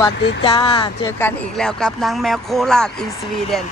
วัสดีจ้า เจอกันอีกแล้วกับนางแมวโคราชอินสวีเดน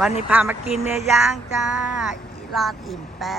วันนี้พามากินเนื้อย่างจ้าอีราดอิ่มแป้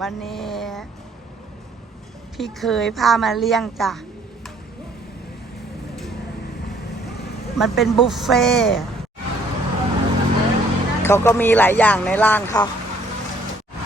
วันนี้ พี่เคยพามาเลี้ยงจ้ะมันเป็นบุฟเฟ่ต์เขาก็มีหลายอย่างในร้านเขา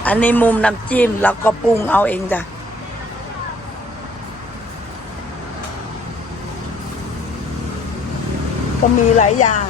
อันนี้มุมน้ำจิ้มแล้วก็ปรุงเอาเองจ้ะ ก็มีหลายอย่าง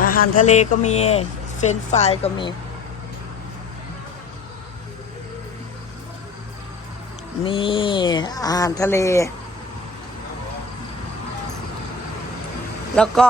อาหารทะเลก็มี เฟรนฟรายก็มี นี่อาหารทะเล แล้วก็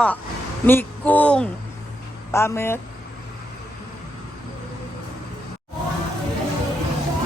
มีกุ้งปลาหมึก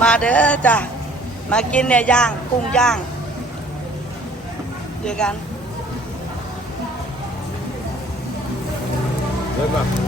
มาเด้อจ้ะ มากินเนี่ยย่าง กุ้งย่างเจอกัน Vet du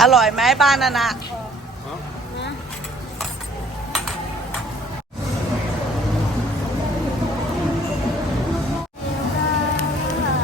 อร่อยไหมบ้านนันะ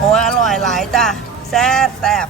โอ้ยอร่อยหลายจ้ะแซ่บแซ่บ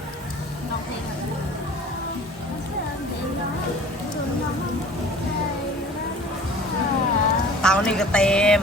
เตานี่ก็เต็ม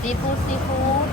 ซีฟู้ดซีฟู้ด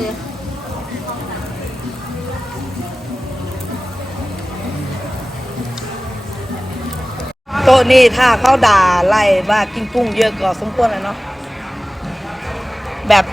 เราไปเจอโต๊ะนี่ถ้าเขาด่าไล่ว่ากินกุ้งเยอะกว่าสมควรเลยเนาะแบบ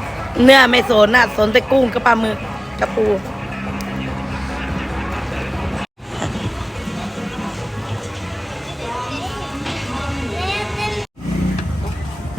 เนื้อไม่สนน่ะสนแต่กุ้งกับปลาหมึกกับปู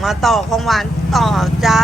มาต่อของหวานต่อจ้า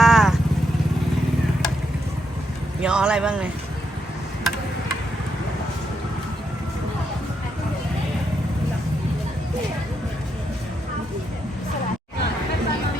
มีเออะไรบ้างเนี่ย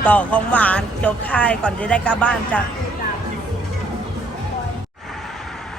ต่อของหวานจบท้ายก่อนจะได้กลับบ้านจ้ะ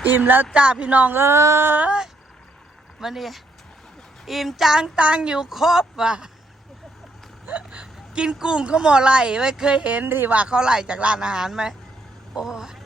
อิ่มแล้วจ้าพี่น้องเอ้ยวันนี้อิ่มจางตังอยู่ครบว่ะ กินกุ้งเขาหมอไหลไม่เคยเห็นที่ว่าเขาไหลจากร้านอาหารไหม โอ้ย